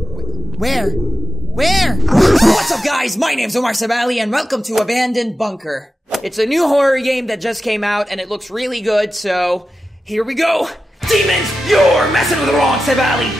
Where? Where? What's up, guys? My name's Omar Sebali, and welcome to Abandoned Bunker. It's a new horror game that just came out, and it looks really good, so here we go. Demons, you're messing with the wrong Sebali.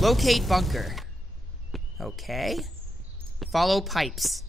Locate bunker. Okay. Follow pipes.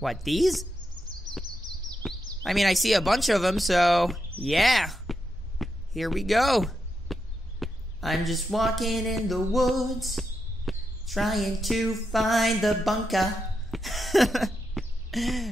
What, these? I mean, I see a bunch of them, so yeah. Here we go. I'm just walking in the woods, trying to find the bunker.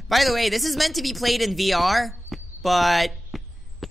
By the way, this is meant to be played in VR, but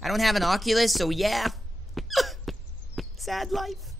I don't have an Oculus, so yeah. Sad life.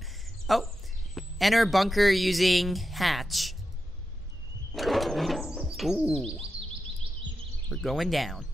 Oh, enter bunker using hatch. Ooh. We're going down.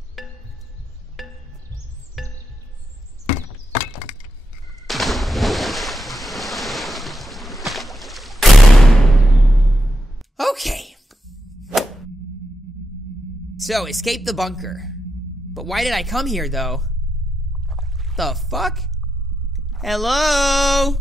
So, escape the bunker. But why did I come here, though? The fuck? Hello?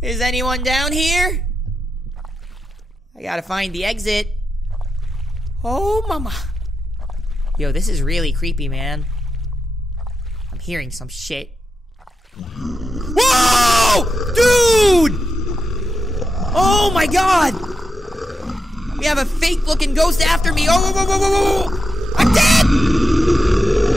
Is anyone down here? I gotta find the exit. Oh, mama. Yo, this is really creepy, man. I'm hearing some shit. Whoa! Dude! Oh my god! We have a fake looking ghost after me. Oh, whoa, whoa, whoa, whoa! I'm dead!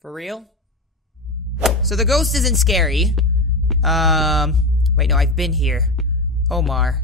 For real? So the ghost isn't scary. Um, wait, no, I've been here. Omar.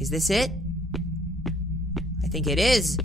Is this it? I think it is.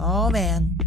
Oh, man.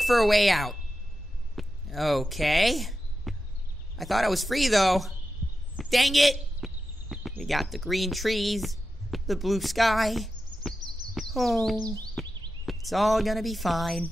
Look for a way out. Okay. I thought I was free though. Dang it! We got the green trees, the blue sky. Oh, it's all gonna be fine.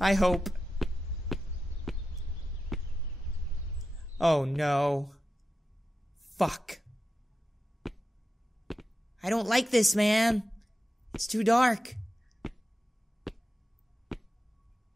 I hope. Oh no. Fuck. I don't like this, man. It's too dark.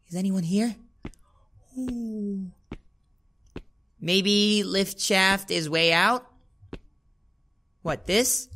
Is anyone here? Ooh. Maybe lift shaft is way out? What, this?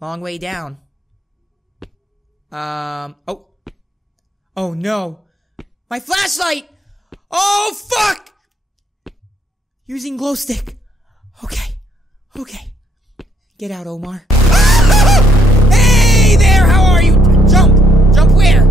Long way down. Um, oh. Oh no. My flashlight! Oh fuck! Using glow stick. Okay. Okay. Get out, Omar. There, how are you? Jump! Jump where?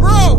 Bro!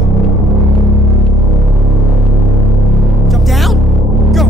Jump down? Go!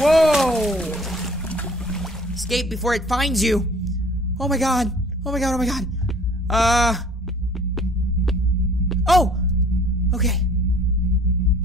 Whoa! Escape before it finds you. Oh my god. Oh my god, oh my god. Uh. Oh! Okay.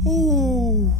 Ooh.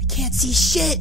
I can't see shit.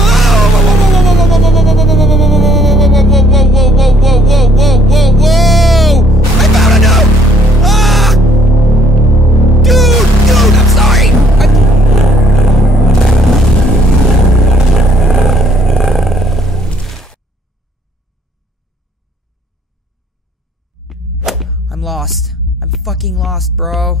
Lost, bro.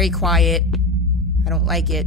Very quiet. I don't like it.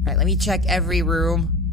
Alright, let me check every room.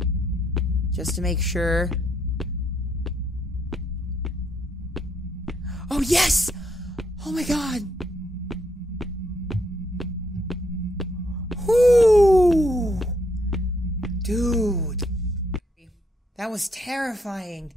Just to make sure. Oh, yes! Oh my god. Whoo! Dude. That was terrifying.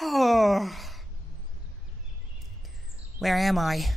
Where am I?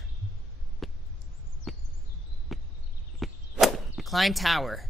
Climb tower.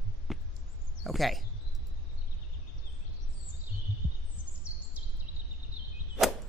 Okay.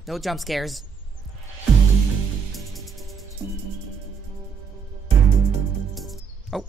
No jump scares. Oh.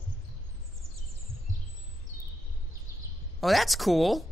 Oh, that's cool.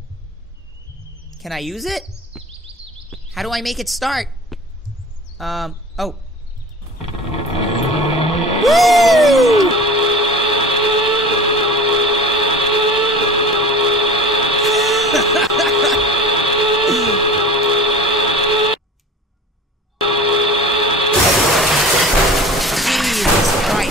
Can I use it? How do I make it start? Um, oh. Woo!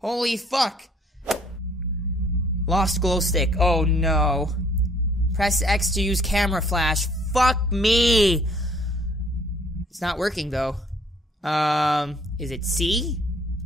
Holy fuck. Lost glow stick. Oh no. Press X to use camera flash. Fuck me. It's not working though. Um, is it C?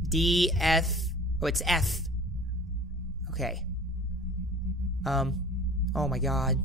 D, F. Oh, it's F. Okay. Um, oh my god.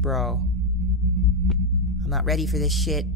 Bro. I'm not ready for this shit.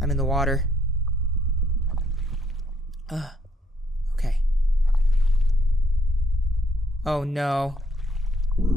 I'm in the water. Ugh. Okay. Oh no.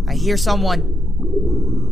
I hear someone.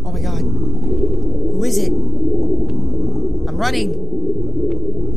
Oh my god. Who is it? I'm running.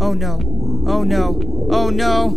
Oh no. Oh no. Oh no.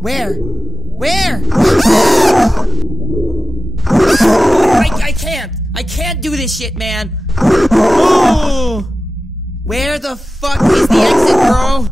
Where? Where? I, I can't. I can't do this shit, man. Where the fuck is the exit, bro?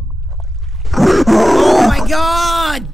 Oh my god!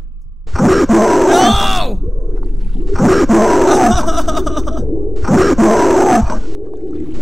No!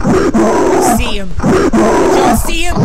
I see him. Did y'all see him?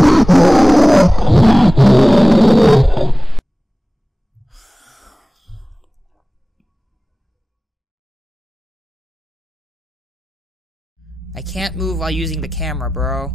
I can't move while using the camera, bro.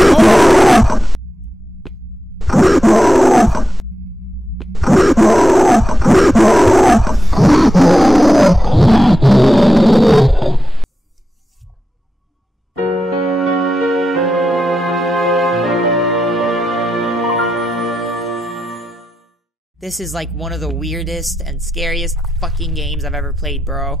This is like one of the weirdest and scariest fucking games I've ever played, bro.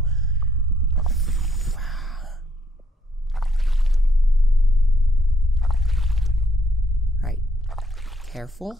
Careful.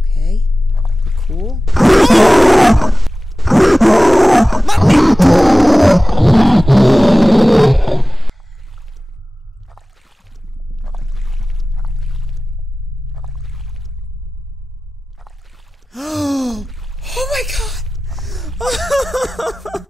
Okay. Cool. Oh my god!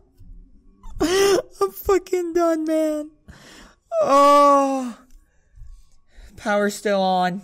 I'm fucking done, man. Oh. Power's still on.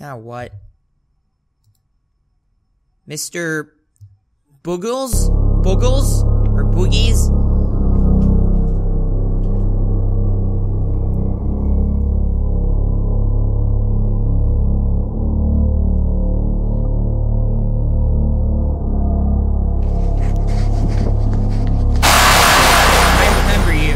Now what? Mr. Boogles? Boogles? Or Boogies?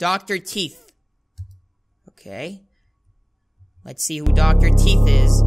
Dr. Teeth. Okay. Let's see who Dr. Teeth is.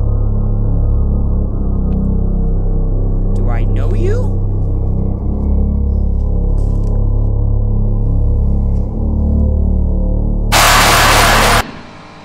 Do I know you?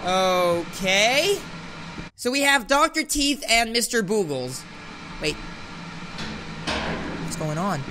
Okay. So we have Dr. Teeth and Mr. Boogles. Wait. What's going on?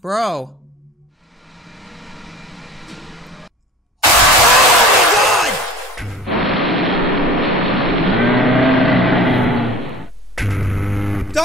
Bro.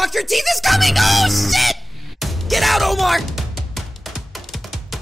Teeth is coming! Oh, shit! Get out, Omar!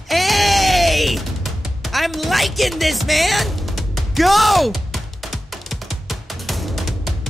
Hey! I'm liking this, man! Go!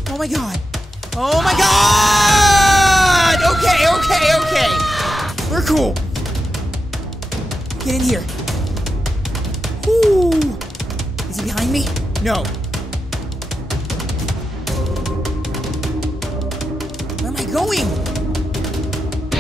Oh my god. Oh my god! Okay, okay, okay. We're cool. Get in here. Ooh. Is he behind me? No.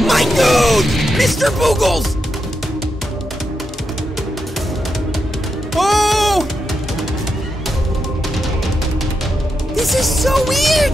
My dude! Mr. Boogles! Oh! This is so weird!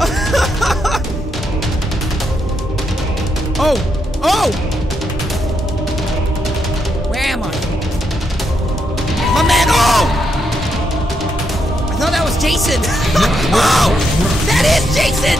oh! Oh! Where am I? My man! Oh! I thought that was Jason! oh! That is Jason!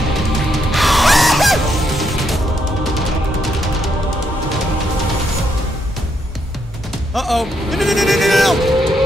Uh-oh. No, no, no, no, no, no, no!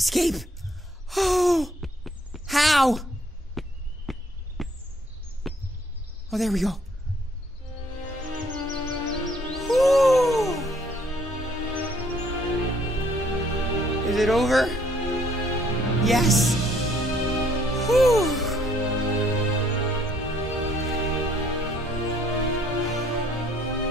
Escape. Oh. How? Oh, there we go. Whew. Is it over? Yes.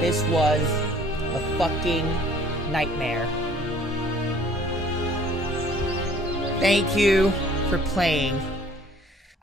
This was a fucking nightmare. Thank you for playing.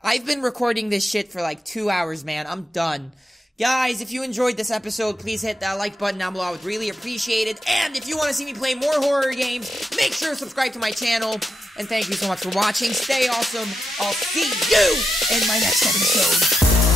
I've been recording this shit for like two hours, man. I'm done. Guys, if you enjoyed this episode, please hit that like button down below. I would really appreciate it. And if you want to see me play more horror games, make sure to subscribe to my channel. And thank you so much for watching. Stay awesome. I'll see you in my next episode.